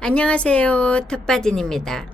안녕하세요. 텃바딘입니다.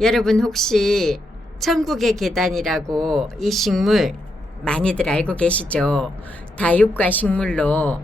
여러분 혹시 천국의 계단이라고 이 식물 많이들 알고 계시죠? 다육과 식물로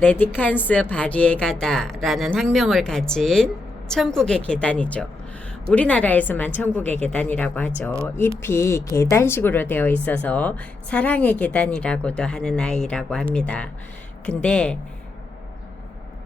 레디칸스 바리에가다라는 학명을 가진 천국의 계단이죠. 우리나라에서만 천국의 계단이라고 하죠. 잎이 계단식으로 되어 있어서 사랑의 계단이라고도 하는 아이라고 합니다. 근데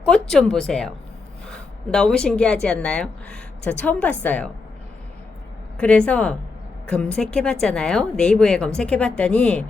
꽃 좀 보세요. 너무 신기하지 않나요? 저 처음 봤어요. 그래서 검색해 봤잖아요. 네이버에 검색해 봤더니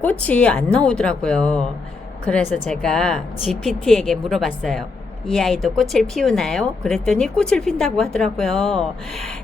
꽃이 안 나오더라고요. 그래서 제가 GPT에게 물어봤어요. 이 아이도 꽃을 피우나요? 그랬더니 꽃을 핀다고 하더라고요.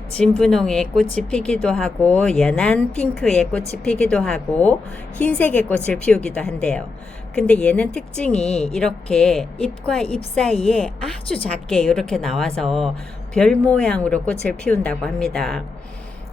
진분홍의 꽃이 피기도 하고 연한 핑크의 꽃이 피기도 하고 흰색의 꽃을 피우기도 한대요. 근데 얘는 특징이 이렇게 잎과 잎 사이에 아주 작게 이렇게 나와서 별 모양으로 꽃을 피운다고 합니다.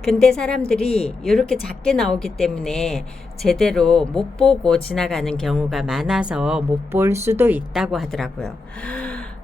근데 사람들이 이렇게 작게 나오기 때문에 제대로 못 보고 지나가는 경우가 많아서 못 볼 수도 있다고 하더라고요.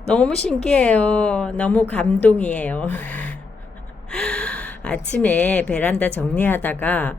너무 신기해요. 너무 감동이에요. 아침에 베란다 정리하다가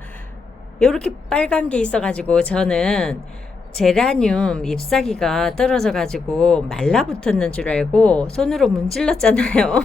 이렇게 빨간 게 있어가지고 저는 제라늄 잎사귀가 떨어져가지고 말라붙었는 줄 알고 손으로 문질렀잖아요.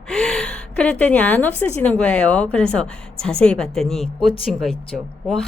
그랬더니 안 없어지는 거예요. 그래서 자세히 봤더니 꽂힌 거 있죠. 와,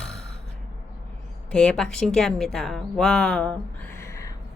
대박 신기합니다. 와,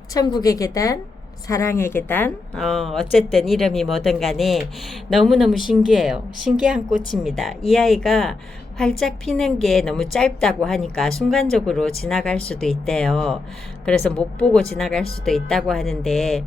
천국의 계단, 사랑의 계단, 어, 어쨌든 이름이 뭐든 간에 너무너무 신기해요. 신기한 꽃입니다. 이 아이가 활짝 피는 게 너무 짧다고 하니까 순간적으로 지나갈 수도 있대요. 그래서 못 보고 지나갈 수도 있다고 하는데,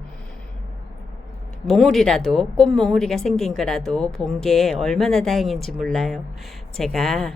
몽울이라도 꽃몽울이가 생긴 거라도 본 게 얼마나 다행인지 몰라요. 제가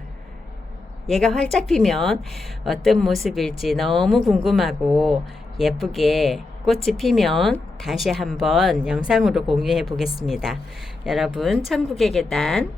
얘가 활짝 피면 어떤 모습일지 너무 궁금하고 예쁘게 꽃이 피면 다시 한번 영상으로 공유해 보겠습니다. 여러분 천국의 계단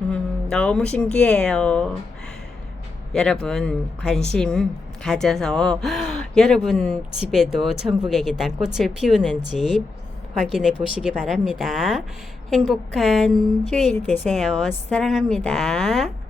음, 너무 신기해요. 여러분 관심 가져서 여러분 집에도 천국의 계단 꽃을 피우는 집 확인해 보시기 바랍니다. 행복한 휴일 되세요. 사랑합니다.